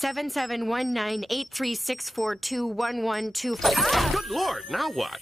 771983642112. Good lord, now what?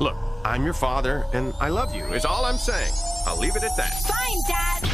Look, I'm your father, and I love you, is all I'm saying. I'll leave it at that. Fine, Dad.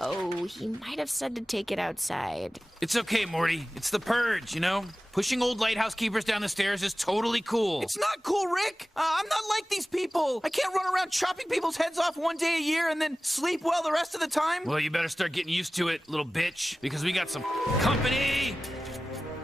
Oh, he might have said to take it outside. It's okay, Morty. It's the purge, you know? Pushing old lighthouse keepers down the stairs is totally cool. It's not cool, Rick. Uh, I'm not like these people. I can't run around chopping people's heads off one day a year and then sleep well the rest of the time. Well, you better start getting used to it, little bitch, because we got some company.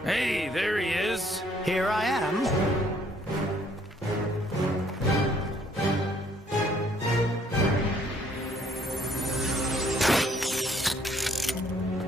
Hey, there he is. Here I am.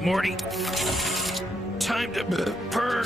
Morty. Time to purge.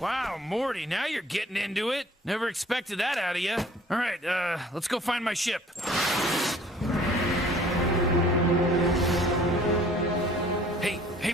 Wow, Morty, now you're getting into it. Never expected that out of you. All right, uh, let's go find my ship.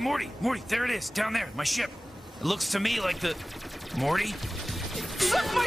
Morty, Morty, there it is, down there, my ship. It looks to me like the. Morty? Suck my.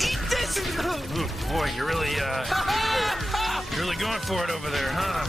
Eat this! Ooh, boy, you're really, uh. You're really going for it over there, huh?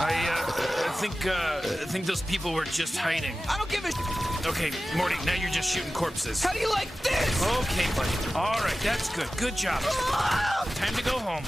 I, uh, I think, uh, I think those people were just hiding. I don't give a. Okay, Morty, now you're just shooting corpses. How do you like this? Okay, buddy. All right, that's good. Good job. Time to go home.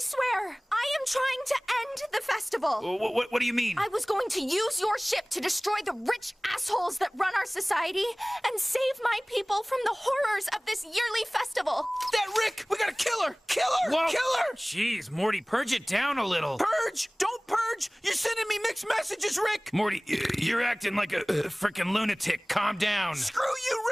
Swear! I am trying to end the festival! What, what, what do you mean? I was going to use your ship to destroy the rich assholes that run our society and save my people from the horrors of this yearly festival. That Rick! We gotta kill her! Kill her! Whoa. Kill her! Jeez, Morty, purge it down a little. Purge! Don't purge! You're sending me mixed messages, Rick! Morty, you're acting like a uh, freaking lunatic. Calm down. Screw you,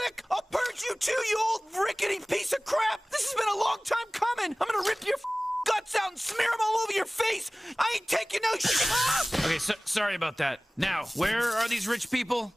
Rick! I'll purge you too, you old rickety piece of crap! This has been a long time coming! I'm gonna rip your f- guts out and smear them all over your face! I ain't taking no shit! Okay, so, sorry about that. Now, where are these rich people?